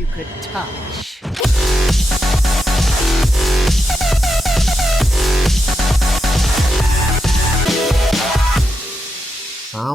you could touch.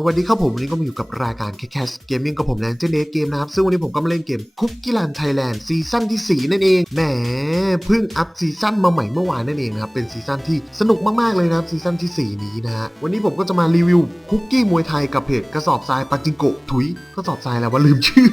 วันนี้ครับผมวันนี้ก็มาอยู่กับรายการ k c a s t Gaming กับผมแลนเจเนเกมนะครับ ซึ่งวันนี้ผมก็มาเล่นเกมคุกกี้ a ันไทยแลนด์ซีซั่นที่ 4 นั่นเองแหมเพิ่งอัพซีซั่นมาใหม่เมื่อวานนั่นเองนะครับ เป็นซีซั่นที่สนุกมาก ๆ เลยนะครับซีซั่นที่ 4 นี้นะฮะวันนี้ผมก็จะมารีวิวคุกกี้มวยไทยกับเพจกระสอบทรายปาจิงโกะถุยกระสอบทรายแล้วว่าลืมชื่อ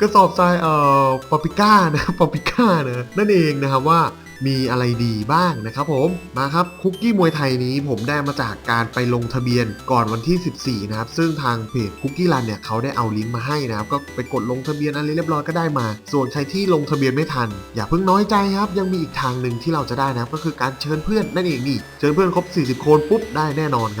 กระสอบทรายเอ่อปอปิก้านะปอปิก้านะนั่นเองนะครับว่า มีอะไรดีบ้างนะครับผมมาครับคุกกี้มวยไทยนี้ผมได้มาจากการไปลงทะเบียนก่อนวันที่ 14 นะครับ ซึ่งทางเพจคุกกี้รันเนี่ยเขาได้เอาลิงก์มาให้นะครับ ก็ไปกดลงทะเบียนอะไรเรียบร้อยก็ได้มา ส่วนใครที่ลงทะเบียนไม่ทัน อย่าเพิ่งน้อยใจครับยังมีอีกทางหนึ่งที่เราจะได้นะครับก็คือการเชิญเพื่อนนั่นเองนี่เชิญเพื่อนครบ 40 คนปุ๊บได้แน่นอนค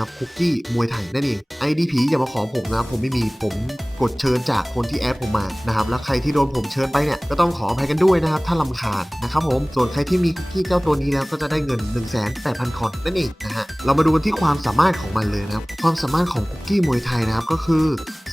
รับคุกกี้มวยไทยนั่นเองไอดีผีอย่ามาขอผมนะครับผมไม่มีผมกดเชิญจากคนที่แอดผมมานะครับแล้วใครที่โดนผมเชิญไปเนี่ยก็ต้องขออภัยกันด้วยนะครับถ้าลำคาญนะครับผมส่วนใครที่มีคุกกี้เจ้าตัวนี้แล้วก็จะได้เงิน 1 8 0 0 0 คอนนั่นเองนะฮะ เรามาดูกันที่ความสามารถของมันเลยนะครับ ความสามารถของคุกกี้มวยไทยนะครับก็คือ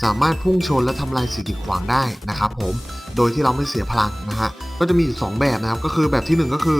สามารถพุ่งชนและทำลายสิ่งกีดขวางได้นะครับผม โดยที่เราไม่เสียพลังนะฮะ ก็จะมีอยู่สองแบบนะครับ ก็คือแบบที่หนึ่งก็คือ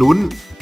ลุ้น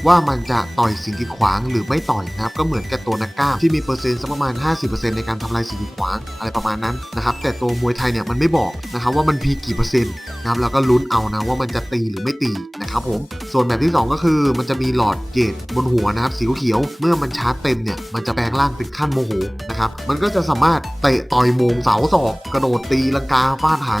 ว่ามันจะต่อยสิ่งกีดขวางหรือไม่ต่อยนะครับก็เหมือนกับตัวนักกล้ามที่มีเปอร์เซ็นต์สักประมาณ 50%ในการทำลายสิ่งกีดขวางอะไรประมาณนั้นนะครับแต่ตัวมวยไทยเนี่ยมันไม่บอกนะครับว่ามันพีกี่เปอร์เซ็นต์นะครับแล้วก็ลุ้นเอานะว่ามันจะตีหรือไม่ตีนะครับผมส่วนแบบที่ 2 ก็คือมันจะมีหลอดเกตบนหัวนะครับสีเขียวเมื่อมันชาร์จเต็มเนี่ยมันจะแปลงร่างเป็นขั้นโมโหนะครับมันก็จะสามารถเตะต่อยโมงเสาศอกกระโดดตีลังกาฟาดหาง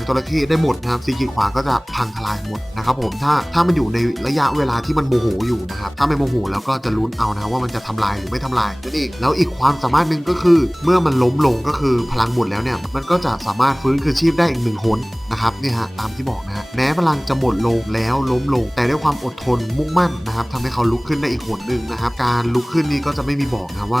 จระเข้ได้หมดนะครับสิ่งกีดขวางก็จะพังทลายหมดนะครับผมถ้าถ้ามันอยู่ในระยะเวลาที่มันโมโหอยู่นะครับถ้าไม่โมโหแล้วก็จะลุ้นเอานะว่ามันจะทำลายหรือไม่ทำลายนั่นเองแล้วอีกความสามารถหนึ่งก็คือ เมื่อมันล้มลงก็คือพลังหมดแล้วเนี่ยมันก็จะสามารถฟื้นคืนชีพได้อีกหนึ่งหนนะครับเนี่ยฮะตามที่บอกนะฮะแม้พลังจะหมดลงแล้วล้มลง แต่ด้วยความอดทนมุ่งมั่นนะครับทำให้เขาลุกขึ้นได้อีกหนหนึ่งนะครับการลุกขึ้นนี้ก็จะไม่มีบอกนะว่า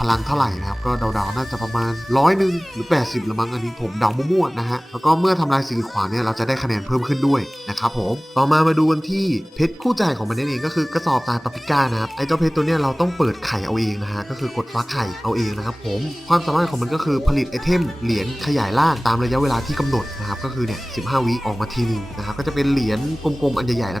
พลังเท่าไหร่นะครับก็เดาๆน่าจะประมาณร้อยหนึ่งหรือ 80ละมั้งอันนี้ผมเดามั่วๆนะฮะแล้วก็เมื่อทำลายสิ่งขวางเนี่ยเราจะได้คะแนนเพิ่มขึ้นด้วยนะครับผมต่อมามาดูกันที่เพชรคู่ใจของมันนั่นเองก็คือกระสอบตาปาปิก้านะครับไอ้เจ้าเพชรตัวเนี้ยเราต้องเปิดไข่เอาเองนะฮะก็คือกดฟักไข่เอาเองนะครับผมความสามารถของมันก็คือผลิตไอเทมเหรียญขยายร่างตามระยะเวลาที่กำหนดนะครับก็คือเนี่ย15วิออกมาทีนึงนะครับก็จะเป็นเหรียญกลมๆอันใหญ่ๆแล้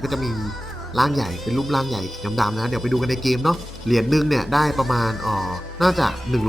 วก็จะมีร่างใหญ่เป็นรูปร่างใหญ่ดำๆนะเดี๋ยวไปดูกันในเกมเนาะเหรียญหนึ่งเนี่ยได้ประมาณอ๋อน่าจะ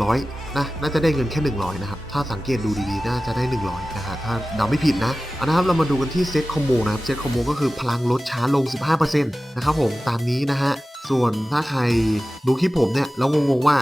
100นะน่าจะได้เงินแค่ 100นะครับถ้าสังเกตดูดีๆน่าจะได้ 100นะฮะถ้าเดาไม่ผิดนะเอานะครับเรามาดูกันที่เซตคอมโบนะครับเซตคอมโบก็คือพลังลดช้าลง 15%นะครับผมตามนี้นะฮะ ส่วนถ้าใครดูคลิปผมเนี่ยแล้วงงๆว่า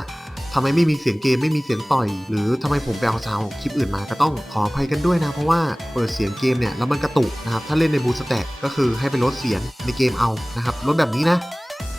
ทำไมไม่มีเสียงเกมไม่มีเสียงต่อย หรือทำไมผมไปเอาซาวคลิปอื่นมาก็ต้องขออภัยกันด้วยนะ เพราะว่าเปิดเสียงเกมเนี่ยแล้วมันกระตุกนะครับ ถ้าเล่นในบูสแต็กก็คือให้ไปลดเสียงในเกมเอานะครับลดแบบนี้นะ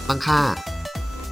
ตั้งค่า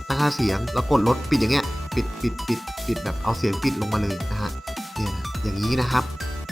ตั้งค่าเสียงแล้วกดลดปิดอย่างเงี้ยปิดปิดปิดปิดแบบเอาเสียงปิดลงมาเลยนะฮะเนี่ยอย่างนี้นะครับ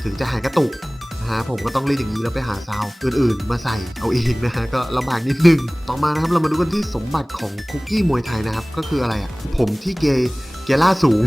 ถึงจะหายกระตุก นะฮะผมก็ต้องเล่นอย่างนี้แล้วไปหาซาวอื่นๆ มาใส่เอาเองนะฮะก็ลำบากนิดนึง ต่อมานะครับเรามาดูกันที่สมบัติของคุกกี้มวยไทยนะครับ ก็คืออะไรอะผมที่เกย์เกล่าสูง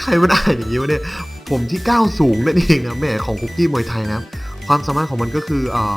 ใครมันอ่านอย่างนี้วะเนี่ยผมที่ก้าวสูงนั่นเองนะแหม่ของคุกกี้มวยไทยนะครับความสามารถของมันก็คือเอ่อ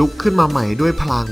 ลุกขึ้นมาใหม่ด้วยพลัง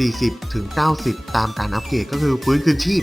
40 ถึง 90 ตามการอัปเกรดก็คือฟื้นคืนชีพ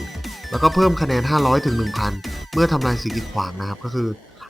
แล้วก็เพิ่มคะแนน 500 ถึง 1,000 เมื่อทำลายสิ่งกีดขวางนะครับ ก็คือ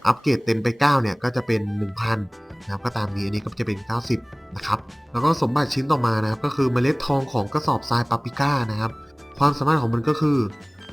อัปเกรดเต็มไป 9 เนี่ย ก็จะเป็น 1,000นะครับก็ตามนี้อันนี้ก็จะเป็น 90 นะครับ แล้วก็สมบัติชิ้นต่อมานะครับ ก็คือเมล็ดทองของกระสอบทรายปาปิก้านะครับ ความสามารถของมันก็คือ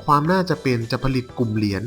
ความน่าจะเป็นจะผลิตกลุ่มเหรียญ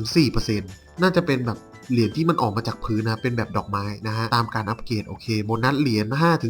3-4%น่าจะเป็นแบบ เหรียญที่มันออกมาจากพื้นนะเป็นแบบดอกไม้นะฮะตามการอัปเกรดโอเคโบนัสเหรียญ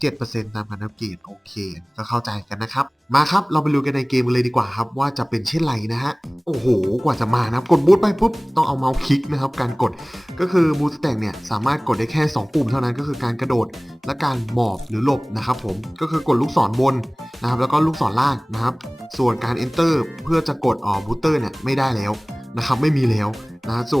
5-7%ตามการอัปเกรดโอเค ก็เข้าใจกันนะครับ มาครับ เราไปดูกันในเกมเลยดีกว่าครับ ว่าจะเป็นเช่นไรนะฮะ โอ้โห กว่าจะมานะครับ กดบูทไปปุ๊บ ต้องเอาเมาส์คลิกนะครับ การกดก็คือบูทแตกเนี่ย สามารถกดได้แค่ 2 ปุ่มเท่านั้นก็คือการกระโดดและการหมอบหรือหลบนะครับผมก็คือกดลูกศรบนนะครับแล้วก็ลูกศรล่างนะครับส่วนการ enter เพื่อจะกดออบูตเตอร์เนี่ยไม่ได้แล้วนะครับไม่มีแล้ว นะส่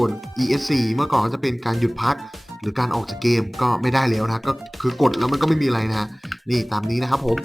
วน ESC เมื่อก่อนก็จะเป็นการหยุดพัก หรือการออกจากเกมก็ไม่ได้แล้วนะก็คือกดแล้วมันก็ไม่มีอะไรนะนี่ตามนี้นะครับผม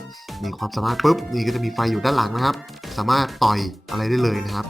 นี่ความสามารถปุ๊บนี่ก็จะมีไฟอยู่ด้านหลังนะครับ สามารถต่อยอะไรได้เลยนะครับ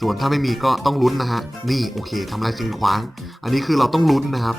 ส่วนถ้าไม่มีก็ต้องลุ้นนะฮะนี่โอเคทำลายสิ่งขวาง อันนี้คือเราต้องลุ้นนะครับ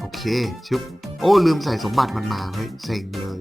โอเคชึบโอ้ลืมใส่สมบัติมันมาเฮ้ยเซ็งเลย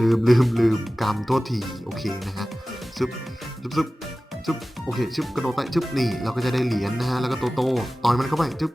ลืมลืมลืมกรรมโทษทีโอเคนะฮะชึบชึบชึบ ชึบโอเคชึบกระโดดไปชึบนี่เราก็จะได้เหรียญนะฮะแล้วก็โตโตต่อยมันเข้าไปชึบ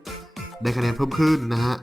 ได้คะแนนเพิ่มขึ้นนะฮะ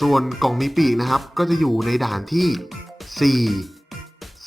ส่วนกล่องมีปีกนะครับ ก็จะอยู่ในด่านที่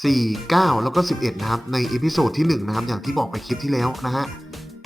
4 4 9 แล้วก็ 11 นะครับ ในเอพิโซดที่1นะครับอย่างที่บอกไปคลิปที่แล้วนะฮะ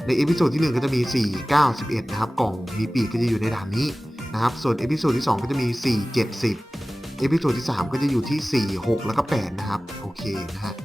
ในเอพิโซดที่ 1 ก็จะมี 4 9 11 นะครับ กล่องมีปีกก็จะอยู่ในด่านนี้นะครับ ส่วนเอพิโซดที่ 2 ก็จะมี 4 7 10เอพิโซดที่ 3 ก็จะอยู่ที่ 4 6 แล้วก็ 8 นะครับ โอเคนะฮะ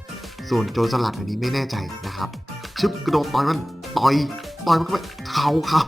ส่วนโจรสลัดอันนี้ไม่แน่ใจนะครับ ชึบกระโดดต่อยมันต่อยต่อยมันเข้าไปเข่าเข่า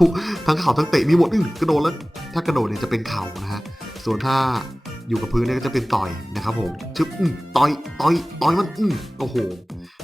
ทั้งเข่าทั้งเตะมีหมดอึ้งกระโดดแล้ว ถ้ากระโดดเนี่ยจะเป็นเข่านะฮะส่วนถ้าอยู่กับพื้นเนี่ยก็จะเป็นต่อยนะครับผมชึบอืมต่อยต่อยต่อยมันอืมโอ้โห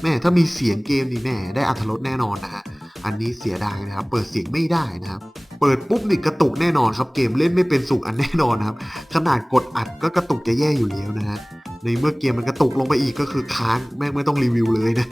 แม่ถ้ามีเสียงเกมนี่แม่ได้อัธรสแน่นอนนะฮะอันนี้เสียดายนะครับ เปิดเสียงไม่ได้นะครับ เปิดปุ๊บนี่กระตุกแน่นอนครับเกมเล่นไม่เป็นสุขอันแน่นอนครับขนาดกดอัดก็กระตุกจะแย่อยู่แล้วนะฮะในเมื่อเกมมันกระตุกลงไปอีกก็คือค้างแม่งไม่ต้องรีวิวเลยนะ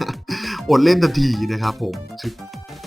อดเล่นทันทีนะครับผมชึบ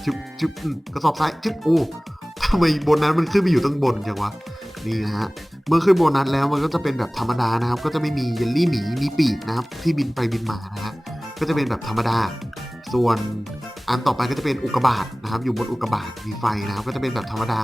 ชึบชึบกระสอบซ้ายชึบโอ้ทำไมบนนั้นมันขึ้นไปอยู่ตั้งบนจังวะนี่นะฮะเมื่อขึ้นโบนัสแล้วมันก็จะเป็นแบบธรรมดานะครับ ก็จะไม่มีเยลลี่หมีมีปีกนะครับที่บินไปบินมานะฮะก็จะเป็นแบบธรรมดา ส่วน อันต่อไปก็จะเป็นอุกกาบาตนะครับ อยู่บนอุกกาบาตมีไฟนะครับ ก็จะเป็นแบบธรรมดา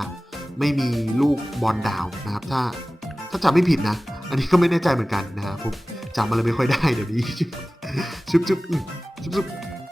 ไม่มีลูกบอลดาวนะครับ ถ้าถ้าจำไม่ผิดนะ อันนี้ก็ไม่แน่ใจเหมือนกันนะครับผมจำอะไรไม่ค่อยได้เดี๋ยวนี้ชุบชุบชุบชุบ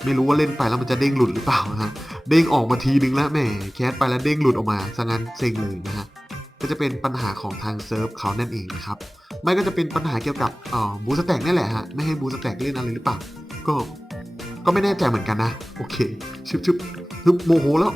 ไม่รู้ว่าเล่นไปแล้วมันจะเด้งหลุดหรือเปล่านะฮะเด้งออกมาทีนึงแล้วแหมแคสไปแล้วเด้งหลุดออกมาซะงั้นเซ็งเลยนะฮะก็จะเป็นปัญหาของทางเซิร์ฟเขานั่นเองนะครับไม่ก็จะเป็นปัญหาเกี่ยวกับอ่อบูสแต็กนี่แหละฮะไม่ให้บูสแต็กเล่นอะไรหรือเปล่าก็ ก็ไม่แน่ใจเหมือนกันนะ โอเคชึบชึบฮึบโมโหแล้ว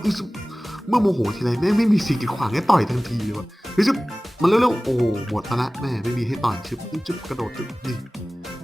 เมื่อโมโหทีไรแม่ไม่มีสิ่งกีดขวางให้ต่อยทันทีเลยวะเฮ้ยชึบมันเร็วๆโอ้หมดละแม่ไม่มีให้ต่อยชึบชึบกระโดดชึบนี่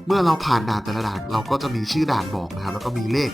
เมื่อเราผ่านด่านแต่ละด่านเราก็จะมีชื่อด่านบอกนะครับ แล้วก็มีเลข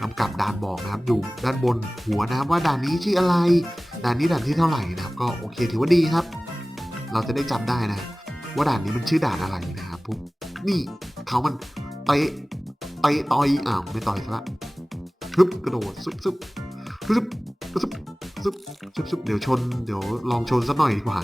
กำกับด่านบอกนะครับอยู่ด้านบนหัวนะครับว่าด่านนี้ชื่ออะไร ด่านนี้ด่านที่เท่าไหร่นะครับ ก็โอเคถือว่าดีครับ เราจะได้จำได้นะ ว่าด่านนี้มันชื่อด่านอะไรนะครับปุ๊บนี่เขามันเตะ เตะต่อยอ้าวไม่ต่อยซะละฮึบกระโดดซุบซุบซุบซุบซุบซุบซุบเดี๋ยวชน เดี๋ยวลองชนสักหน่อยดีกว่า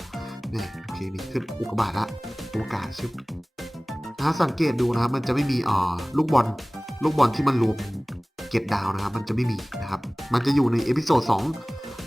เนี่ยโอเคนี่ขึ้นอุกกาบาตละโอกาสชึบนะสังเกตดูนะครับมันจะไม่มีอ่าลูกบอลลูกบอลที่มันรวมเก็ดดาวนะครับ มันจะไม่มีนะครับ มันจะอยู่ในเอพิโซดสอง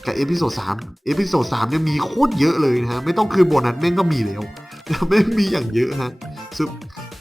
กับเอพิโซดสามเอพิโซดสามเนี่ยมีโคตรเยอะเลยนะฮะไม่ต้องคืนโบนัสแม่งก็มีแล้วแม่งมีอย่างเยอะฮะซึ่ง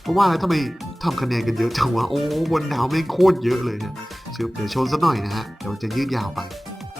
เพราะว่าแล้วทำไม ทำคะแนนกันเยอะจังวะโอ้บนดาวแม่งโคตรเยอะเลยฮะชึบเดี๋ยวชนสักหน่อยนะฮะเดี๋ยวจะยืดยาวไป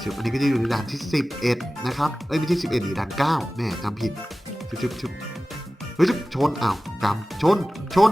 ชึบอันนี้ก็จะอยู่ในด่านที่ 11 นะครับเอ้ยไม่ใช่11นี่ด่าน9แม่จำผิดชึบชึบชึบเฮ้ยชึบชนอ้าวกำชนชน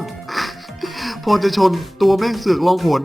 พอจะชนตัวแม่งเสือกลองหน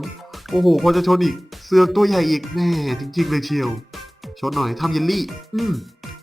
โอ้โห พอจะชนอีกเสือกตัวใหญ่อีกแม่จริง ๆ เลยเชียว ชนหน่อยทำเยลลี่ อืม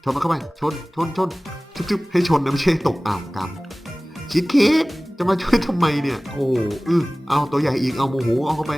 ชนมันเข้าไปชนชนชนจุ๊บจุ๊บให้ชนนะไม่ใช่ตกอ่าวกำชีสเค้ก จะมาช่วยทำไมเนี่ย โอ้อือเอาตัวใหญ่อีก เอาโมโห เอาเข้าไป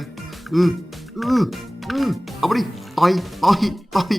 อืออืออือเอาไปดิ ต่อย ต่อย ต่อย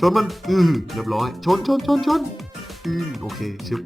ชนมัน อือเรียบร้อย ชน ชน ชน ชน อืมโอเคชึบ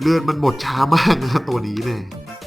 เลือดมันหมดช้ามากนะตัวนี้แม่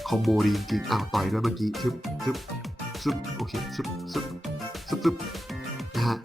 คอมโบดีจริงๆอ้าวต่อยด้วยเมื่อกี้ชึบชึบชึบโอเคชึบชึบชึบชึบนะฮะ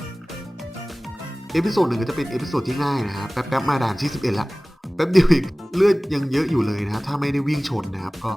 เอพิโซดหนึ่งก็จะเป็นเอพิโซดที่ง่ายนะฮะ แป๊บๆมาด่านที่11ละ แป๊บเดียวอีกเลือดยังเยอะอยู่เลยนะถ้าไม่ได้วิ่งชนนะครับ ก็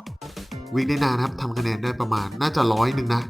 วิ่งได้นานนะครับทำคะแนนได้ประมาณน่าจะร้อยหนึ่งนะ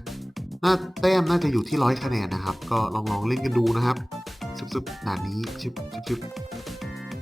น่าแต้มน่าจะอยู่ที่ร้อยคะแนนนะครับ ก็ลองลองเล่นกันดูนะครับซุบๆด่านนี้ชึบชึบ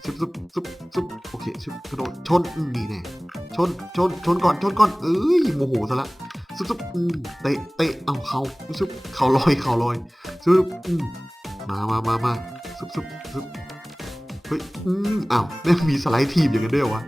ชึบซุบซุบซุบโอเคชึบกระโดดชนนี่แน่ชนชนชนก่อนชนก่อนเอ้ยโมโหซะละซุบซุบอืมเตะเตะเอาเขาซุบเขาลอยเขาลอยซุบอืมมามามามาซุบซุบซุบ เฮ้ยอืมอ้าวแม่งมีสไลด์ทีมอย่างนั้นด้วยเหรอวะ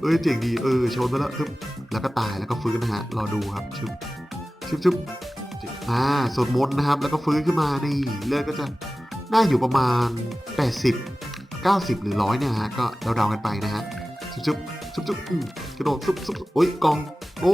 เอ้ยเจ๋งดีเออชนไปแล้วซึบแล้วก็ตายแล้วก็ฟื้นนะฮะรอดูครับชึบชึบชึบอ่าสวดมนต์นะครับ แล้วก็ฟื้นขึ้นมานี่เลือดก็จะน่าอยู่ประมาณ 80 90 หรือร้อยเนี่ยฮะก็เดาๆกันไปนะฮะชึบชึบชึบชึบอืมกระโดดซุบซุบโอ้ยกล่องโอ้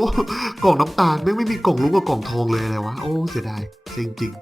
กล่องน้ำตาลแม่ไม่มีกล่องลุ้งกับกล่องทองเลยอะไรวะโอ้เสียดายเซ็งจริง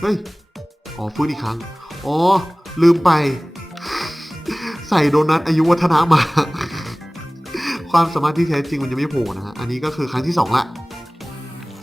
เฮ้ยอ๋อฟื้นอีกครั้งอ๋อลืมไป ใส่โดนัทอายุวัฒนะมา ความสามารถที่แท้จริงมันยังไม่โผล่นะฮะ อันนี้ก็คือครั้งที่สองละ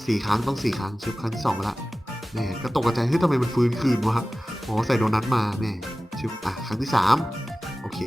สี่ครั้งต้องสี่ครั้งชึบครั้งที่สองละแหม่ก็ตกใจเฮ้ยทำไมมันฟื้นคืนวะอ๋อใส่โดนัทมาแหม่ชึบอะครั้งที่สามโอเค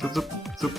ชึบชึบชึบ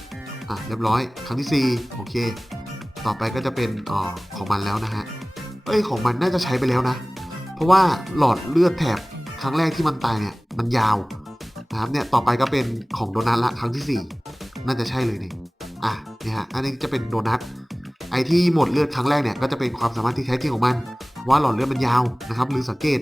อะเรียบร้อย ครั้งที่สี่โอเค ต่อไปก็จะเป็นอ่อของมันแล้วนะฮะเอ้ยของมันน่าจะใช้ไปแล้วนะ เพราะว่าหลอดเลือดแถบครั้งแรกที่มันตายเนี่ย มันยาว นะครับเนี่ยต่อไปก็เป็นของโดนัทละครั้งที่สี่น่าจะใช่เลยนี่อะเนี่ยฮะอันนี้จะเป็นโดนัทไอที่หมดเลือดครั้งแรกเนี่ยก็จะเป็นความสามารถที่แท้จริงของมัน ว่าหลอดเลือดมันยาวนะครับหรือสังเกต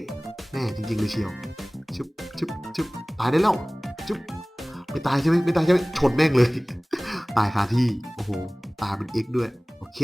แน่จริงๆเลยเชียวชึบชึบชึบตายได้แล้วชึบไม่ตายใช่ไหมไม่ตายใช่ไหมชนแม่งเลย ตายคาที่โอ้โหตายเป็น x ด้วยโอเค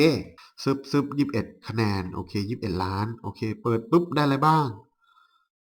ซึบซึบยี่สิบเอ็ดคะแนนโอเคยี่สิบเอ็ดล้านโอเค เปิดปุ๊บได้อะไรบ้าง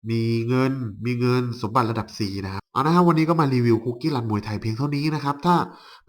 มีเงินมีเงินสมบัติระดับ 4 นะครับ เอานะครับวันนี้ก็มารีวิวคุกกี้รันมวยไทยเพียงเท่านี้นะครับ ถ้า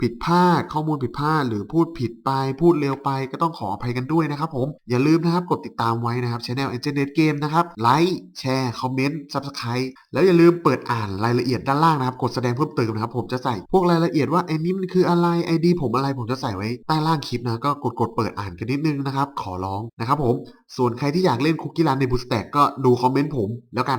ผิดพลาดข้อมูลผิดพลาด หรือพูดผิดไปพูดเร็วไปก็ต้องขออภัยกันด้วยนะครับผมอย่าลืมนะครับกดติดตามไว้นะครับช anel Engine Net Game นะครับไลค์แชร์คอมเมนต์ Subscribe แล้วอย่าลืมเปิดอ่านรายละเอียดด้านล่างนะครับ กดแสดงเพิ่มเติมนะครับ ผมจะใส่พวกรายละเอียดว่าไอ้นี่มันคืออะไรไอดีผมอะไรผมจะใส่ไว้ใต้ล่างคลิปนะก็กดกดเปิดอ่านกันนิดนึงนะครับขอร้องนะครับผมส่วนใครที่อยากเล่นคุกกี้รันในบูสแต็กก็ดูคอมเมนต์ผมแล้วกัน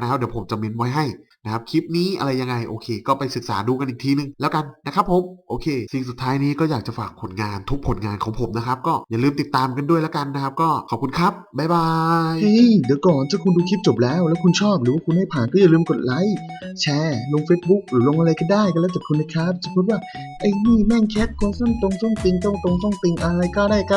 นะครับเดี๋ยวผมจะเมนไว้ให้ นะครับคลิปนี้อะไรยังไงโอเค ก็ไปศึกษาดูกันอีกทีนึงแล้วกันนะครับผมโอเค สิ่งสุดท้ายนี้ก็อยากจะฝากผลงานทุกผลงานของผมนะครับ ก็อย่าลืมติดตามกันด้วยแล้วกันนะครับ ก็ขอบคุณครับบ๊ายบายเฮ้ยเดี๋ยวก่อนถ้าคุณดูคลิปจบแล้ว แล้วคุณชอบหรือว่าคุณไม่ผ่านก็อย่าลืมกดไลค์แชร์ลง Facebook หรือลงอะไรก็ได้ก็แล้วแต่คุณนะครับจะพูดว่าไอ้นี่แม่งแคทคนส้มตรงส้มติงตรงตรงส้มติงอะไรก็ได้ก็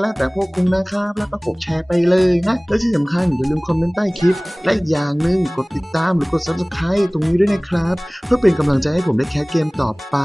แล้วแต่พวกคุณนะครับแล้วก็กดแชร์ไปเลยนะแล้วที่สำคัญอย่าลืมคอมเมนต์ใต้คลิปและอีกอย่างหนึ่งกดติดตามหรือกด subscribe ตรงนี้ด้วยนะครับ เพื่อเป็นกำลังใจให้ผมได้แคสเกมต่อไป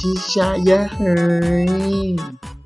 ที่ชะยะเฮ้ย